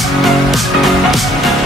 Thank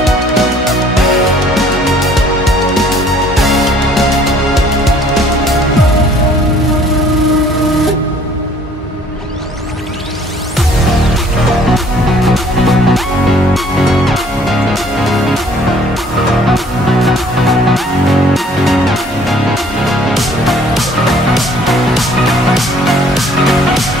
Gracias.